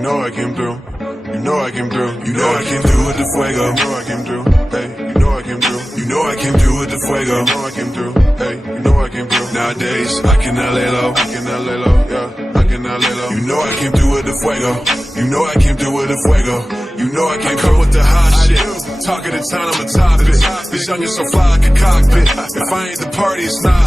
You know I came through. You know I came through. You know I came through with the fuego. You know I came through. Hey, you know I came through. You know I came through with the fuego. You know I came through. Hey, you know I came through. Nowadays, I cannot lay low. I cannot lay low. Yeah, I cannot lay low. You know I came through with the fuego. You know I came through with the fuego. You know I came through with the hot shit. Talk of the town, I'm a top it. This young is so fly like a cockpit. If I ain't the party, it's not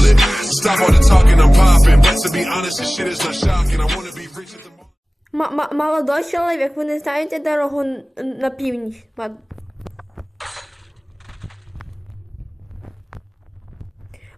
lit. Stop all the talking, I'm popping. But to be honest, this shit is not shocking. I wanna be rich at the moment. М- молодой чоловік, ви не знаєте дорогу на північ.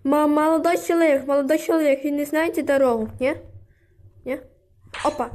М- молодой чоловік, молодой чоловік, ви не знаєте дорогу, ні? Ні? Опа.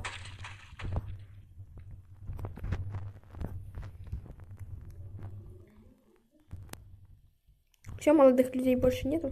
Все, молодых людей больше нету?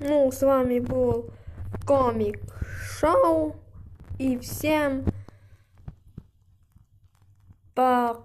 Ну, с вами был Комик Шоу. И всем пока.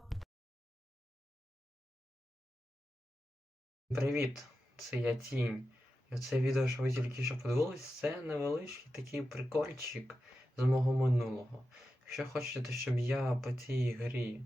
Привіт, це я Тінь. І це відео, що ви тільки що подивились, це невеличкий такий прикольчик з мого минулого. Якщо хочете, щоб я по цій грі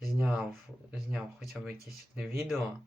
зняв, зняв хоча б одне відео,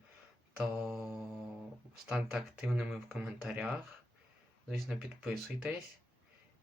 то станьте активними в коментарях. Звісно, підписуйтесь.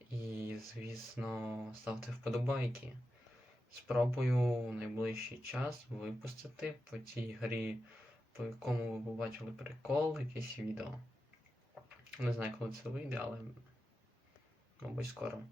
І, звісно, ставте вподобайки. Спробую в найближчий час випустити по цій грі по якому ви побачили прикол, якесь відео. Не знаю, коли це вийде, але мабуть скоро.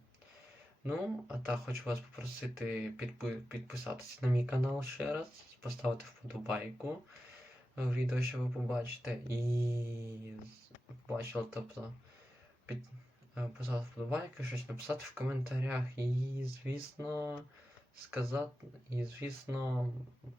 Ну, а так хочу вас попросити підпи- підписатися на мій канал ще раз, поставити вподобайку відео, що ви побачите, і побачили, тобто під, е, поставити вподобайку, щось написати в коментарях і, звісно, сказати, і, звісно,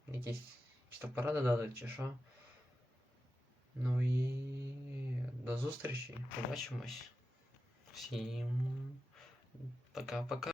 якісь поради дати, чи що. Ну і до зустрічі. Побачимось. Всім пока-пока.